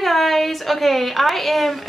Hi guys! Okay, I am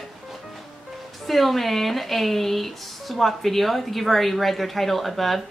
filming a swap video. I think you've already read their title above.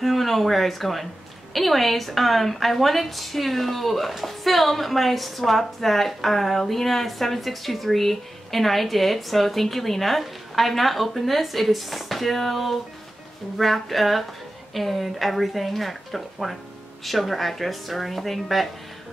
I don't know where I was going. Anyways, um, I wanted to film my swap that uh, Lena7623 and I did, so thank you Lena. I have not opened this. It is still wrapped up and everything. I don't want to show her address or anything, but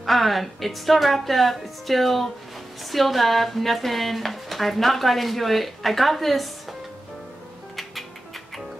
um, it's still wrapped up. It's still sealed up. Nothing. I've not got into it. I got this,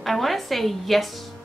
I want to say yesterday.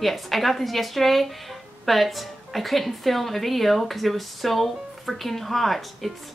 Yes, I got this yesterday, but I couldn't film a video because it was so freaking hot. It's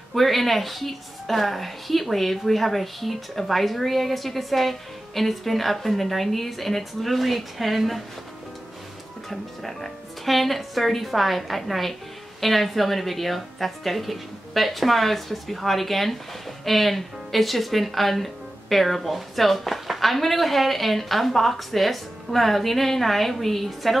we're in a heat uh, heat wave. We have a heat advisory, I guess you could say, and it's been up in the 90s, and it's literally 10. What time is it at night? It's 10:35 at night, and I'm filming a video. That's dedication. But tomorrow is supposed to be hot again, and it's just been unbearable. So I'm gonna go ahead and unbox this. Uh, Lena and I, we set a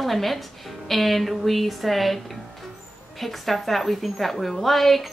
limit, and we said pick stuff that we think that we will like.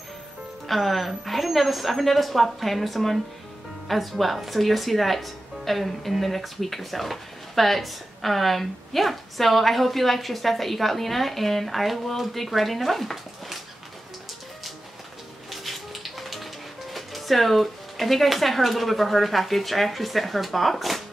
Um, I had another, I have another swap plan with someone as well, so you'll see that um, in the next week or so. But um, yeah, so I hope you liked your stuff that you got, Lena, and I will dig right into mine. So I think I sent her a little bit of a harder package. I actually sent her a box,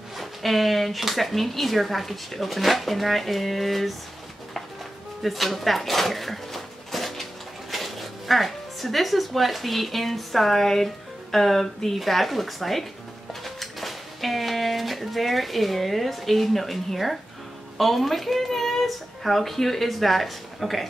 and she sent me an easier package to open up, and that is this little bag here. Alright, so this is what the inside of the bag looks like. And there is a note in here. Oh my goodness, how cute is that? Okay,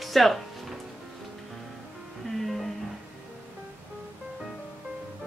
so. Hmm,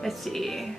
let's see.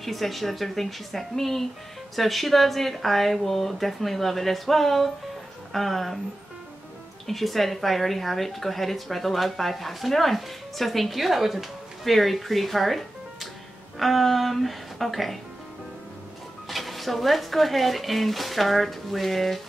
She says she loves everything she sent me. So if she loves it, I will definitely love it as well. Um, and she said if I already have it, go ahead and spread the love by passing it on. So thank you. That was a very pretty card. Um, okay. So let's go ahead and start with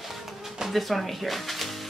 this one right here.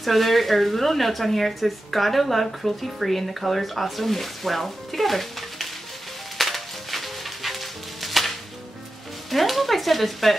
So there are little notes on here. It says, gotta love cruelty free and the colors also mix well together. And I don't know if I said this, but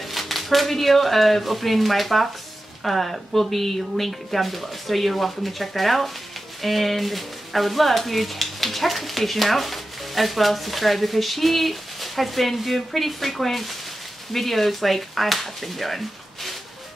her video of opening my box uh, will be linked down below. So you're welcome to check that out. And I would love for you to check the station out as well as subscribe because she has been doing pretty frequent videos like I have been doing.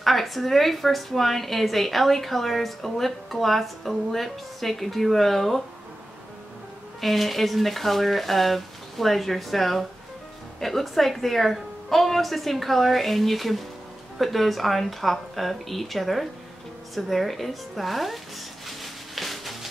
Alright, so the very first one is a LA Colors Lip Gloss Lipstick Duo. And it is in the color of Pleasure. So it looks like they are almost the same color and you can put those on top of each other. So there is that.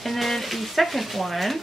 And then the second one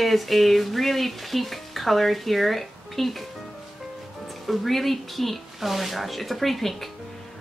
is a really pink color here. Pink, it's really pink. Oh my gosh, it's a pretty pink.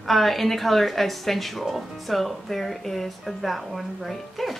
Uh, in the color as sensual. So there is that one right there.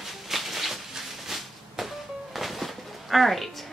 Alright.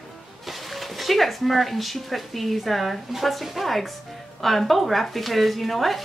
She got smart and she put these uh, in plastic bags on bubble wrap because you know what?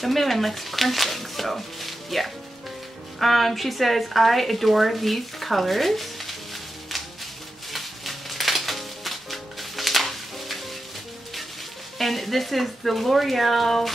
The man likes crunching, so yeah. Um, she says, I adore these colors. And this is the L'Oreal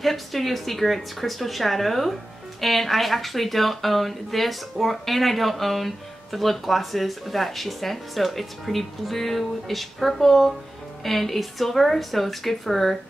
Hip Studio Secrets Crystal Shadow. And I actually don't own this or and I don't own the lip glosses that she sent. So it's pretty blue-ish purple and a silver. So it's good for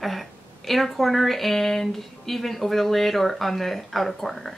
uh, inner corner and even over the lid or on the outer corner.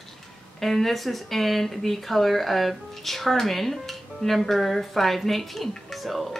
And this is in the color of Charmin number 519. So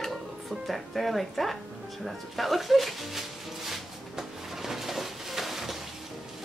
flip that there like that. So that's what that looks like.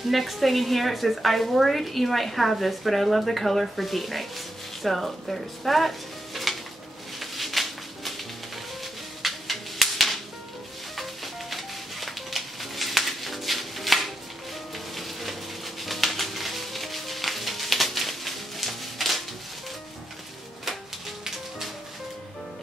Next thing in here, it says, I worried you might have this, but I love the color for date nights. So there's that.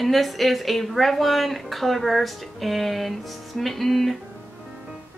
And this is a Revlon Color Burst in Smitten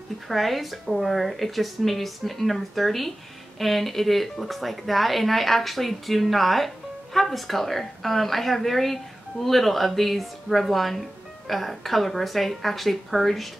the Prize, or it just maybe Smitten number 30. And it, it looks like that. And I actually do not have this color. Um, I have very little of these Revlon uh, color bursts. I actually purged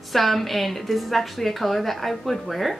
some and this is actually a color that I would wear.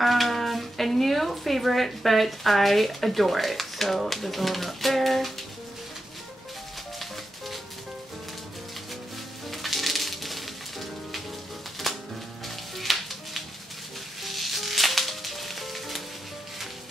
Um, a new favorite, but I adore it. So there's little note there.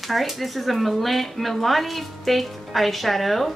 Alright, this is a Milani Baked Eyeshadow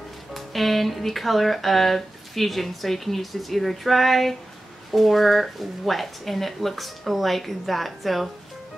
in the color of Fusion. So you can use this either dry or wet and it looks like that. So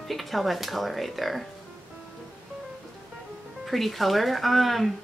you can tell by the color right there. Pretty color. Um,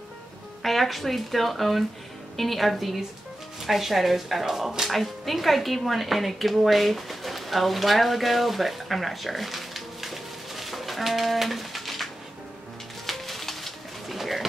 I actually don't own any of these eyeshadows at all. I think I gave one in a giveaway a while ago, but I'm not sure. Um, see here.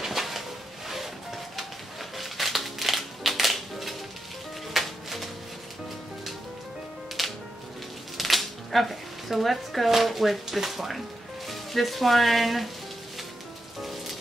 Okay, so let's go with this one. This one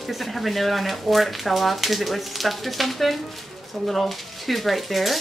doesn't have a note on it or it fell off because it was stuck to something. It's a little tube right there.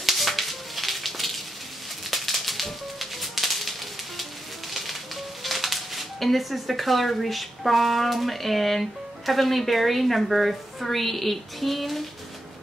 And this is the color Riche Balm and Heavenly Berry number 318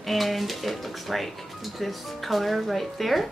and it looks like this color right there.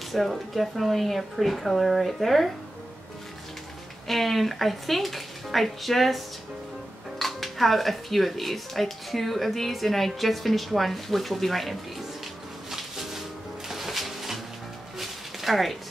So definitely a pretty color right there. And I think I just have a few of these. I have two of these and I just finished one which will be my empties. Alright,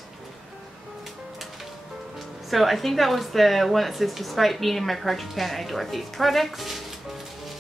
so I think that was the one that says, despite being in my project pan, I adore these products.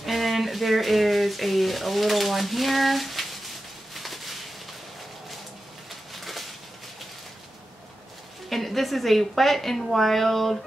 And there is a, a little one here. This is a Wet n Wild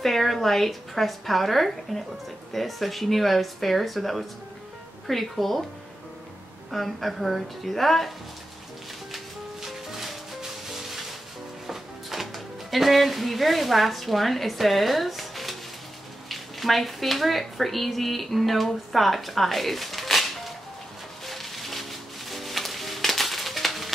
Fair Light Pressed Powder. And it looks like this. So she knew I was fair, so that was pretty cool um, of her to do that. And then the very last one, it says, my favorite for easy, no thought eyes.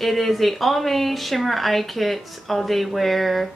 It is a Almay Shimmer Eye Kit All Day Wear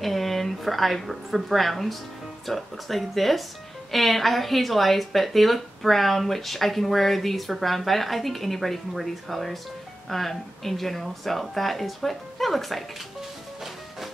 and for eye for browns. So it looks like this. And I have hazel eyes, but they look brown, which I can wear these for brown, but I think anybody can wear these colors um, in general. So that is what that looks like.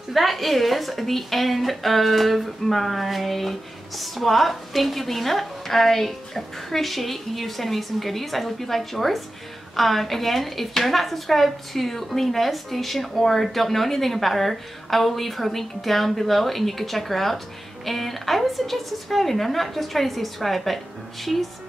So that is the end of my swap. Thank you, Lena. I appreciate you sending me some goodies. I hope you liked yours. Um, again, if you're not subscribed to Lena's station or don't know anything about her, I will leave her link down below and you can check her out. And I would suggest subscribing. I'm not just trying to say subscribe, but she's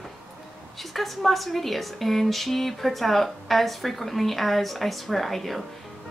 she's got some awesome videos and she puts out as frequently as I swear I do.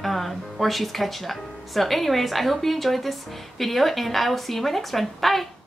Um, or she's catching up. So anyways, I hope you enjoyed this video and I will see you in my next one. Bye!